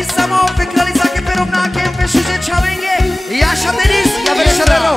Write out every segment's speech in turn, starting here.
मेरी समो फिक्रलिसा के पेरों ना के विश्व से छावेंगे या शब्देरिस या बेर शर्रो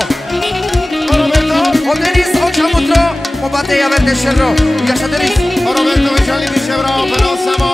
और रोबर्टो ओदेरिस ओ छामुत्रो मोबाते या बेर देशर्रो या शब्देरिस और रोबर्टो विशाली दिशेवरो पेरो समो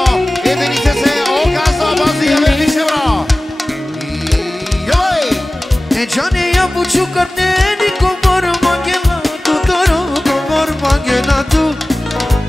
एदेनिचे से ओ कासो बाजी या बेर दिशेवरो योई ने जाने या पूछू करने नी कोमर मांगे ना तू तोरो कोमर मांगे ना तू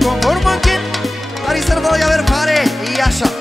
कोमर मांगे अरिसर बोल या बेर फारे या शब्द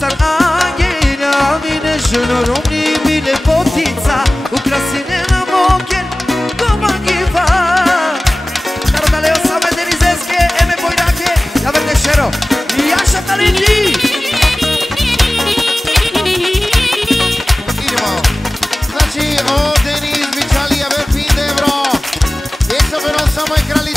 Sar a geri amine jönörüm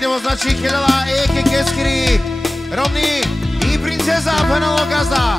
Idemo, znači, Helela, Eke, Keskiri, Romni i princeza Penelogaza.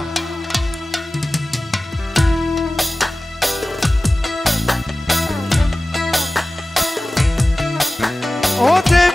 O tempo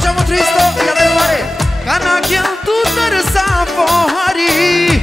escuchamos Cristo y a ver, vale. Gana quien tú te sapohari.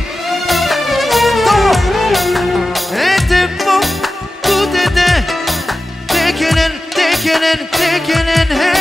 Ete po, tú te te, te quieren, te quieren, te quieren, hey.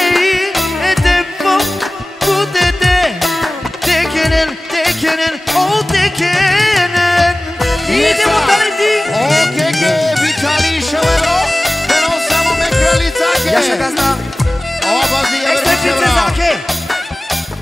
Francis Cesacchi.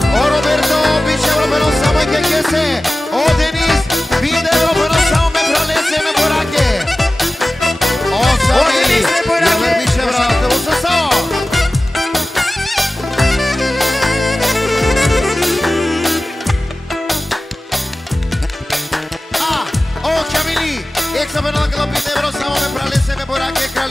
O Roberto Piceolo, pero no sabe.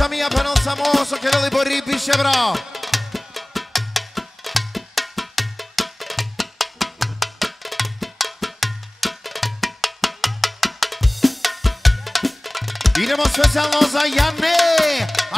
Osam i apenon samo, so kjedeli bori, piše bro. Idemo specijalno za Janne,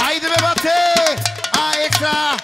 ajde me bate, a extra,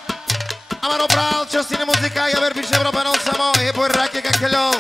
Amaro Bral, častine muzika, ja ver piše bro, penon samo, e poi rake kakelo.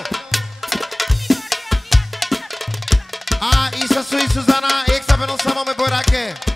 A Isa su i Suzana, extra penon samo me poi rake.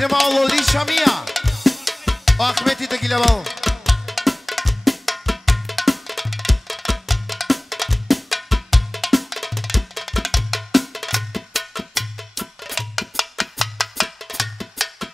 tirmao lisha mia. O Ahmeti Tequilabao.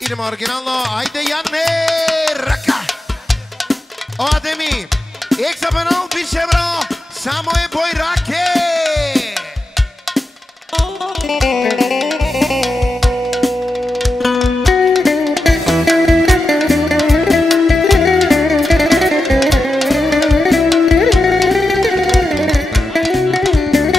İlim originallo. Haydi yanme. Raka. O Ademi. Eksapano Bishebro. Şey Samoe Boy Rake. Oh,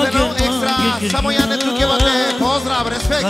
Vremena ekstra, samo ja ne drugivate. Pozdrav, respekt.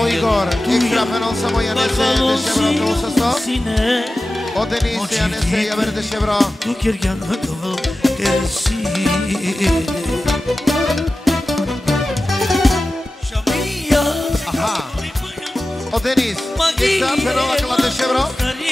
O Igor, ekstra fenon samo ja ne se, deševra, prvo se sto. O Denise, ja ne se, ja ver deševra. Tu kirgen hıdıvıl tersi. Aha. O Denis, ekstra fenova kala deševra.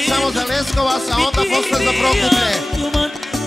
Samo za Leskova, a onda posle za Prokuplje.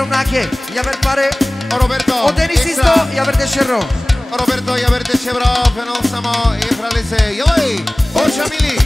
homenaje y haber pare. Roberto. O tenis isto y haber te cerró. Roberto y haber te cerró, pero samo e fralese. Yoi, o Shamili.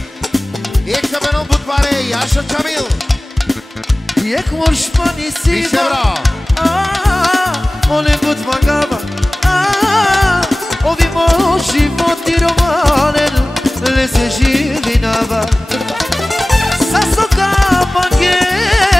Eksa beno bud pare, yaşa Shamil. Yek morşmani siva. Ole bud magava. Ovimo životi romanen, lese živinava. Sasoka mangel.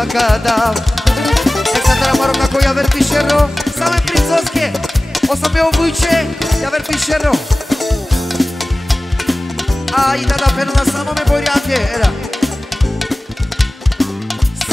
zakadał Jak zadałem Marokaku, ja werpiszę ro Same princoskie, osobie obójcie, ja werpiszę ro A i tada pena na samo me boriakie, era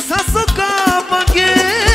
Sasoka mangue.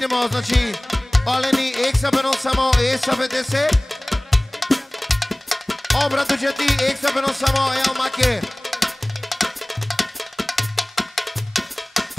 Tina Moznoci, Oleni, एक सपनों समो ए सफेदे से Obra do Jeti, एक सपनों समो ए ओमाके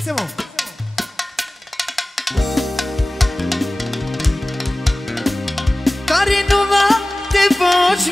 Simon Karinova te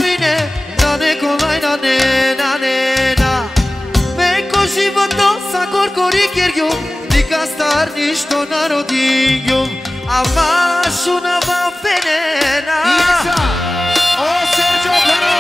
mine, Nane kolay nane nane na Ben koşivata sakor kori kergyo Nika star ništo narodinju A mašu na va penena Iesa! O Sergio Pero!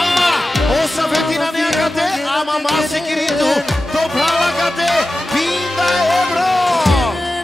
Alma! O Safetina Neakate! Ama Masi Kiritu! Dobrala Kate! Pinda Ebro!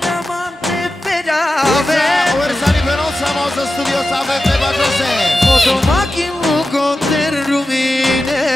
Na mante pera Iesa! Oversani Pero samo za studio Safet Neba Jose! Fotomaki mu konter rumine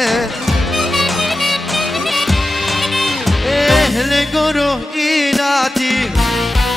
Ehle goro inati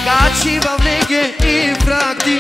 Gaci vavlege infrati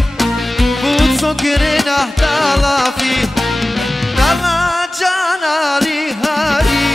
Buzzo kerena talafi Nala jana lihari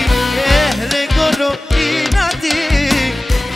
Ehle goro inati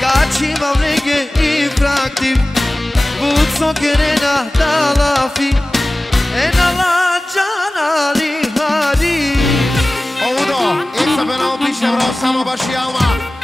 Gaci vavlege infractiv Buzzo kerena dalafi E na la giana li hari Oudo, essa penal bicha bro samo bashi alma.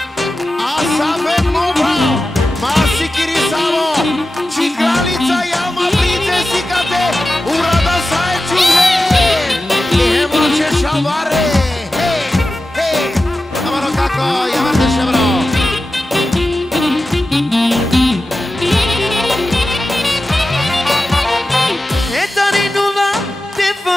Alvarez.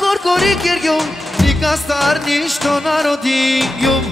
κορκορίκεριον Νίκα στάρνει στον αρωτήγιον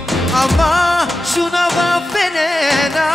Αμά σου να βαφενένα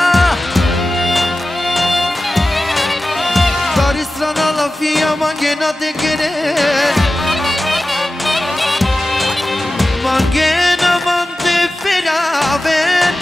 Παρίστρα να λαφία μαγκένα τεκερέ Μαγκένα μαντε φεράβεν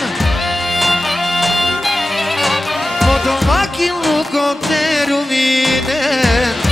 Μοτομάκι μου κοντέρου μήνες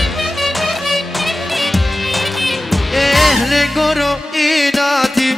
negoro inati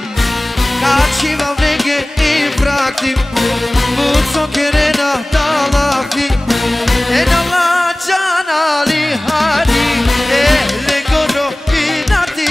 Kaçimam nege infraktim Mutson kerena talakti En Allah can ali hani e, i negoro inati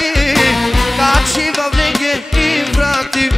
Kaçimam nege infraktim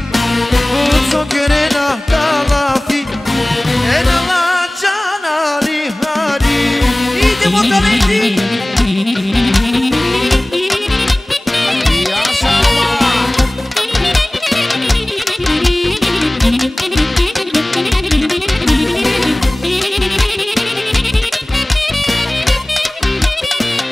E na talakti En Allah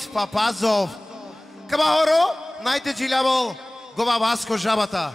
Борис Папазов. Каба хоро, најте джилјавол, гоба васко жабата.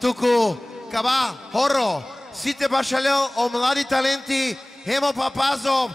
Туку, каба хоро, сите башалел о млади таленти, Хемо Папазов,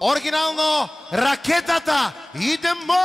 оригинално ракетата, идемо!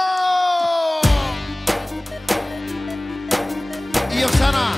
И Оксана,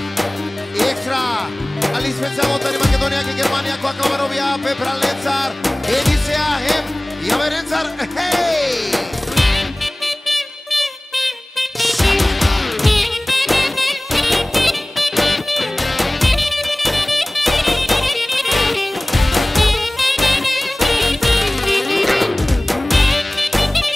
и екстра, али специјално тари Македонија, ке Германија, која кабаровија, Пепра Лецар, Едисеја, Хем, Јаверенцар, хеј!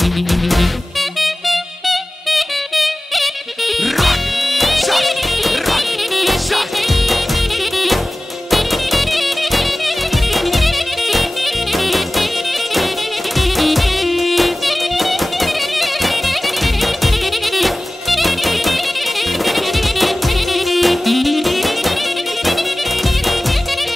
You.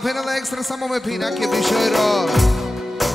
penal, extra samo me pina ke bishero.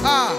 A,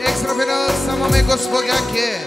extra penal samo me gospođa ke.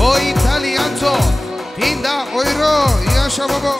O italijanco, inda ojro, jaša bobo.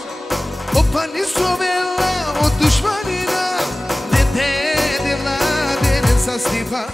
Opa nisu vela od dušmanina, dete de vlade, ne sa stipa.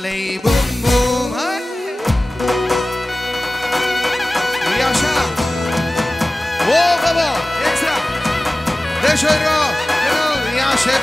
Ballet, boom, boom, hey! Y allá. ¡Oh, vamos! ¡Extra! ¡De suero! ¡Y allá,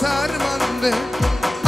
sarmande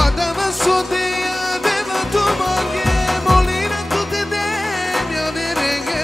Adama sotea deva tu mange Molina tu te demja verenge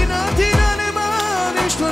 Inatina ne mani što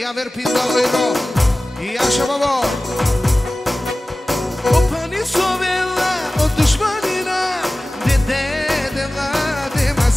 Ja ver pizdalo jedno Ja šabavo Ja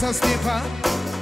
vlade masa stipa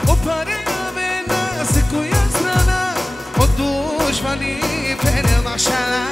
Opa ne avena se koja strana od penel mašala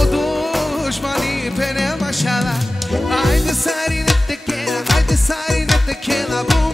od dušmani penel mašala Ajde sari ne te kera, ajde sari ne te kera, bum bum bum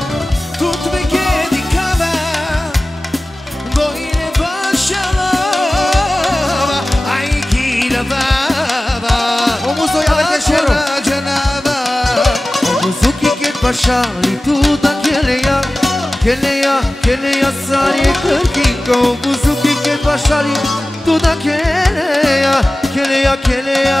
खेलया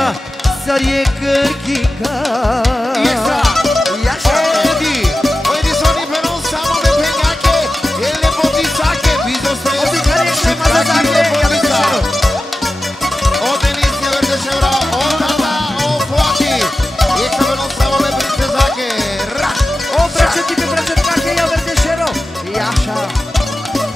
सर ये कर की का।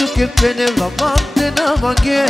Tu duche pene la mante na manghe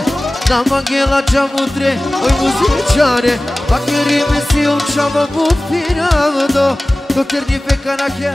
Na manghe la giamutre Oi muziciare Pa che rime si un ciamo buffinando Doker ni pe canachel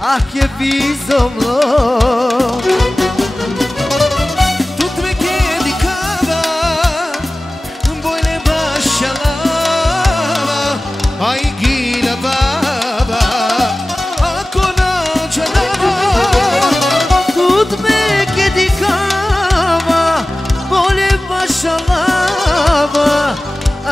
Ah che visom lo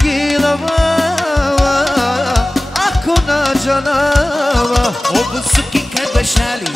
gilava, akona janava, obusuki kadashali.